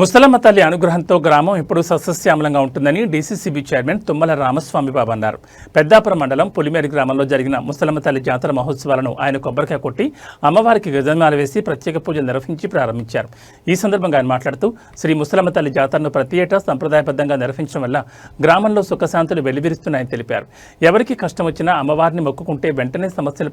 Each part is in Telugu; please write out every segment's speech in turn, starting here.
ముసలమ్మ తల్లి అనుగ్రహంతో గ్రామం ఇప్పుడు సస్యశ్యామలంగా ఉంటుందని డీసీసీబీ చైర్మన్ తుమ్మల రామస్వామి బాబు అన్నారు. పెద్దాపురం మండలం పులిమేరి గ్రామంలో జరిగిన ముసలమ్మ తల్లి జాతర మహోత్సవాలను ఆయన కొబ్బరికాయ కొట్టి అమ్మవారికి గజమాలు వేసి ప్రత్యేక పూజలు నిర్వహించి ప్రారంభించారు. ఈ సందర్భంగా ఆయన మాట్లాడుతూ శ్రీ ముసలమ్మ తల్లి జాతరను ప్రతి ఏటా సంప్రదాయబద్ధంగా నిర్వహించడం వల్ల గ్రామంలో సుఖశాంతులు వెల్లివిరుస్తున్నాయని తెలిపారు. ఎవరికి కష్టం వచ్చినా అమ్మవారిని మొక్కుకుంటే వెంటనే సమస్యలు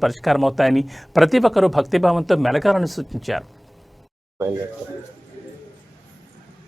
పరిష్కారమవుతాయని ప్రతి ఒక్కరూ భక్తిభావంతో మెలగాలని సూచించారు.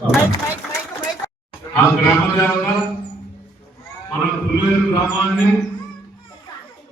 ఆ గ్రామ దేవత మన పులివేరు గ్రామాన్ని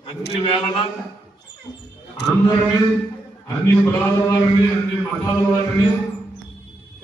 అన్ని వేళల అందరినీ అన్ని కులాల వారిని అన్ని మతాల వారిని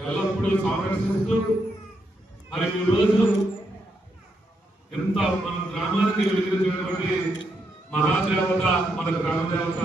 ఎల్లప్పుడూ సంరక్షిస్తూ మరి ఈ రోజు ఎంత మన గ్రామానికి వెలిగించినటువంటి మహాదేవత మన గ్రామ దేవత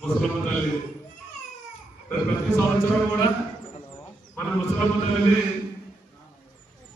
ముసలమ్మ తల్లి. ప్రతి సంవత్సరం కూడా మన ముసలమ్మ తల్లిని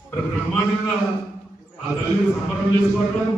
మరి బ్రహ్మాండంగా ఆ తల్లిని సంపన్నం చేసుకోవటం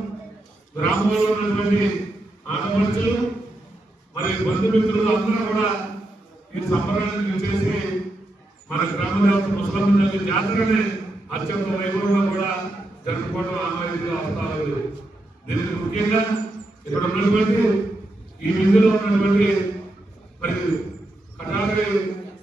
గ్రామంలో ఉన్నటువంటి ఆడపడుచులు మరి బంధుమిత్రులు అందరూ కూడా ఈ సంబరాన్ని చేసి మన గ్రామ దేవత ముసలమ్మ జాతరనే జాతరని అత్యంత వైభవంగా కూడా జరుపుకోవడం ఆమె వస్తా దీనికి ముఖ్యంగా ఇక్కడ ఉన్నటువంటి ఈ విధిలో ఉన్నటువంటి మరి కటారి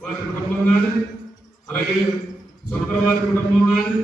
వారి కుటుంబం కానీ అలాగే సుందర వారి కుటుంబం కానీ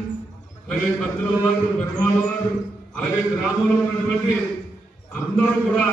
అలాగే పంతులు వారు పెరుమాల వారు అలాగే గ్రామంలో ఉన్నటువంటి అందరూ కూడా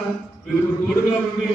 వీరికి తోడుగా ఉండి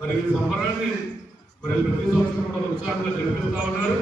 మరి ఈ సంబరాన్ని మరి ప్రతి సంవత్సరం కూడా ఉత్సాహంగా జరిపిస్తూ ఉన్నారు.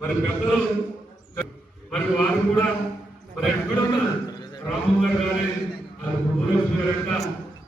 మరి పెద్దలు మరి వారు కూడా మరి ఎక్కడున్న రామం గారు కానీ అది భువనేశ్వరి గారు అంట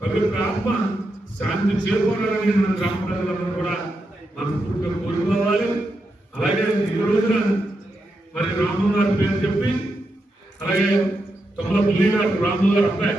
పవిత్ర ఆత్మ శాంతి చేరుకోవాలని మన గ్రామ ప్రజలందరూ కూడా మనస్ఫూర్తిగా కోరుకోవాలి. అలాగే ఈ రోజున మరి రామం గారి పేరు చెప్పి అలాగే తమలో పుల్లి గారు రాము గారు అబ్బాయి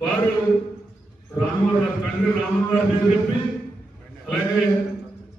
వారు రామవారి తండ్రి రామవారి గారి పేరు చెప్పి అలాగే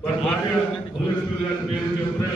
వారి భార్య భువనేశ్వరి గారి పేరు చెప్పిన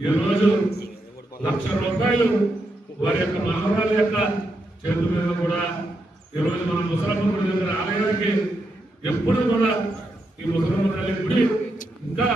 ఈ రోజు లక్ష రూపాయలు వారి యొక్క మనవరాల యొక్క చేతుల మీద కూడా ఈ రోజు మన ముసలమ్మ దగ్గర ఆలయానికి ఎప్పుడు కూడా ఈ ముసలమ్మ తల్లి గుడి ఇంకా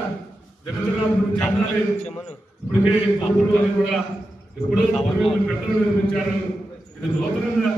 దినదిన చెందాలి. ఇప్పటికే కాపులు అని కూడా ఎప్పుడో పూర్వీకులు నిర్మించారు. ఇది నూతనంగా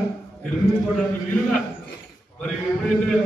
నిర్మించుకోవడానికి వీలుగా మరి ఎప్పుడైతే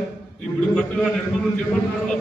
ఈ గుడి కొత్తగా నిర్మాణం చేపట్టారో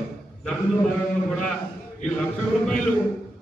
దానిలో భాగంగా కూడా ఈ లక్ష రూపాయలు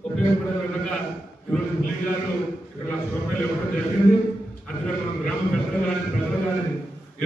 ఉపయోగపడే విధంగా ఈరోజు పులి గారు ఇక్కడ లక్ష రూపాయలు ఇవ్వడం జరిగింది. అంతే మన గ్రామ పెద్దలు కానీ ప్రజలు కానీ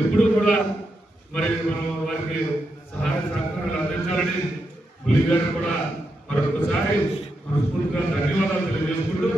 ఎప్పుడూ కూడా మరి మనం వారికి సహాయ సహకారాలు అందించాలని పులి గారు కూడా మరొకసారి మనస్ఫూర్తిగా ధన్యవాదాలు తెలియజేసుకుంటూ